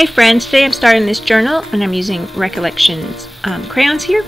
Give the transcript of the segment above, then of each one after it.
Hey friends, today I'm starting this journal and I'm using Recollections um, crayons here,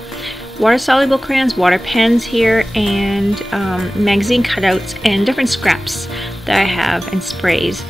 water soluble crayons, water pens here, and um, magazine cutouts and different scraps that I have and sprays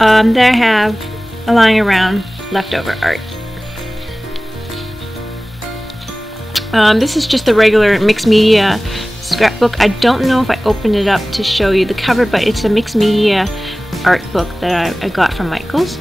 um, that I have lying around leftover art. Um, this is just the regular mixed media scrapbook. I don't know if I opened it up to show you the cover, but it's a mixed media art book that I, I got from Michaels.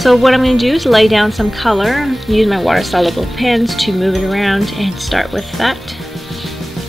So what I'm going to do is lay down some color, use my water soluble pens to move it around and start with that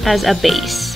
as a base.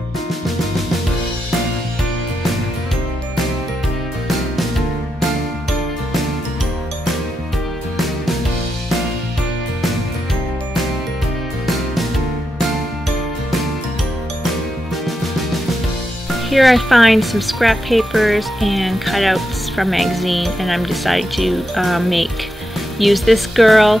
Here I find some scrap papers and cutouts from magazine and I'm deciding to uh, make use this girl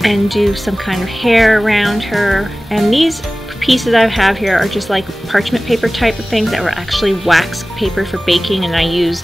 and do some kind of hair around her and these pieces I have here are just like parchment paper type of things that were actually wax paper for baking and I used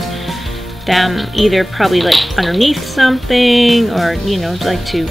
them either probably like underneath something or you know like to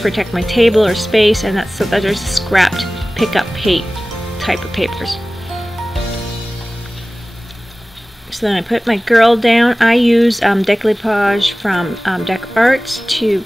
protect my table or space and that's so that there's scrapped pickup tape type of papers. So then I put my girl down. I use um, decoupage from um, DecoArts to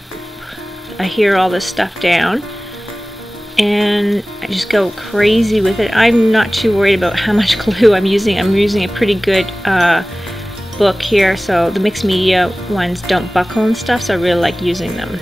adhere all this stuff down. And I just go crazy with it. I'm not too worried about how much glue I'm using. I'm using a pretty good uh, book here, so the mixed media ones don't buckle and stuff, so I really like using them.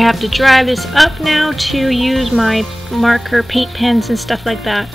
Have to dry this up now to use my marker paint pens and stuff like that.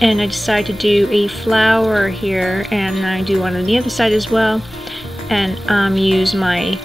And I decide to do a flower here and I do one on the other side as well. And um, use my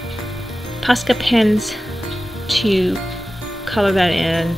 Posca pens to color that in.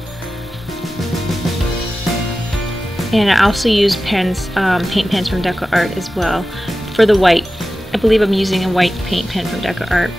And I also use pens, um, paint pens from DecoArt as well. For the white. I believe I'm using a white paint pen from DecoArt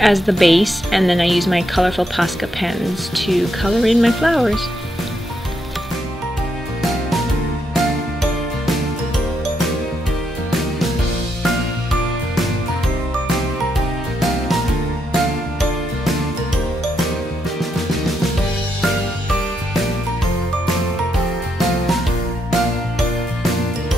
as the base and then I use my colorful Posca pens to color in my flowers.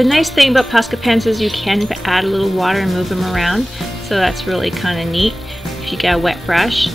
The nice thing about Posca pens is you can add a little water and move them around, so that's really kind of neat if you get a wet brush,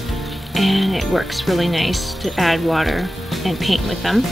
and it works really nice to add water and paint with them.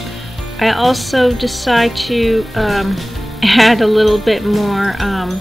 I also decide to um, add a little bit more um,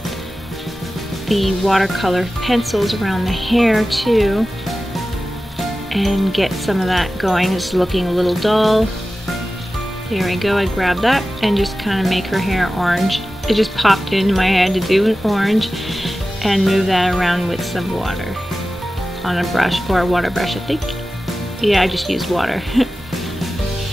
the watercolor pencils around the hair too and get some of that going. It's looking a little dull. There we go, I grab that and just kind of make her hair orange. It just popped into my head to do an orange and move that around with some water on a brush or a water brush I think. Yeah, I just used water.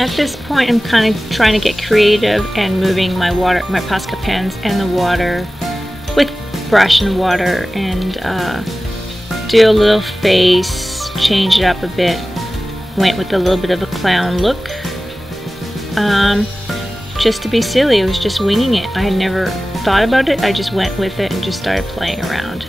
At this point, I'm kind of trying to get creative and moving my water, my Posca pens and the water with brush and water and uh, do a little face, change it up a bit. Went with a little bit of a clown look. Um, just to be silly, it was just winging it. I had never thought about it, I just went with it and just started playing around.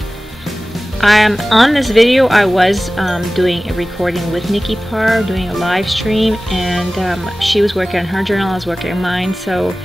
Um, on this video, I was um, doing a recording with Nicky Parr, doing a live stream, and um, she was working on her journal, I was working on mine, so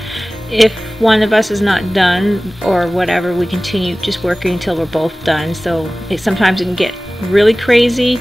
if one of us is not done or whatever, we continue just working until we're both done. So it, sometimes it can get really crazy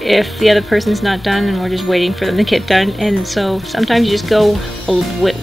if the other person's not done and we're just waiting for them to get done, and so sometimes you just go,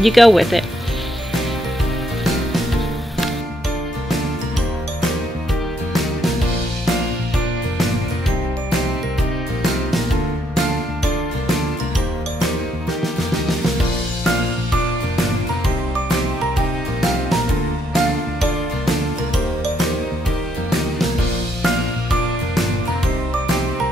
you go with it.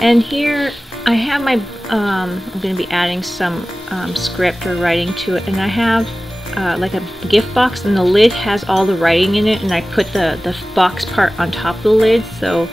And here I have my, um, I'm going to be adding some um, script or writing to it. And I have uh, like a gift box and the lid has all the writing in it. And I put the, the box part on top of the lid. So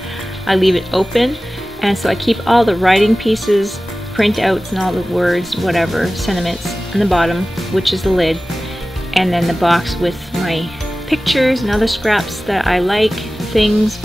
I leave it open. And so I keep all the writing pieces, printouts and all the words, whatever, sentiments on the bottom, which is the lid. And then the box with my pictures and other scraps that I like, things,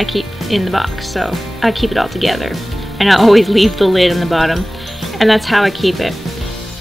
I keep in the box. So I keep it all together. And I always leave the lid on the bottom. And that's how I keep it.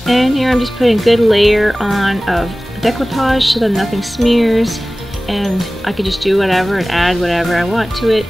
And here I'm just putting a good layer on of decoupage so that nothing smears. And I can just do whatever and add whatever I want to it.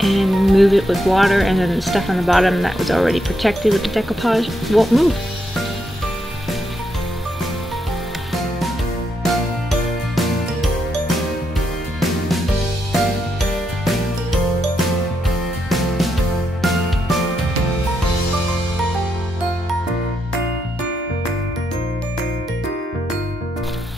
And move it with water and then the stuff on the bottom that was already protected with the decoupage won't move.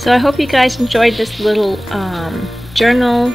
So I hope you guys enjoyed this little um, journal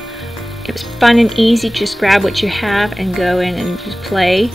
it was fun and easy. Just grab what you have and go in and just play.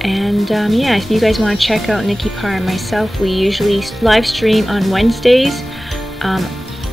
And um, yeah, if you guys want to check out Nicky Parr and myself, we usually live stream on Wednesdays. Um,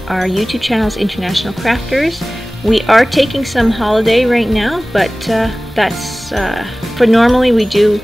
our YouTube channel is International Crafters. We are taking some holiday right now, but uh, that's uh, for normally we do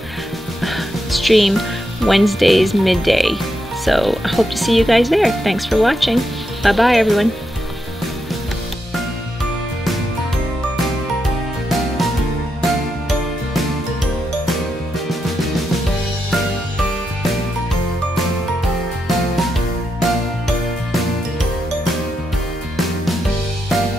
stream Wednesdays midday. So I hope to see you guys there. Thanks for watching. Bye bye, everyone.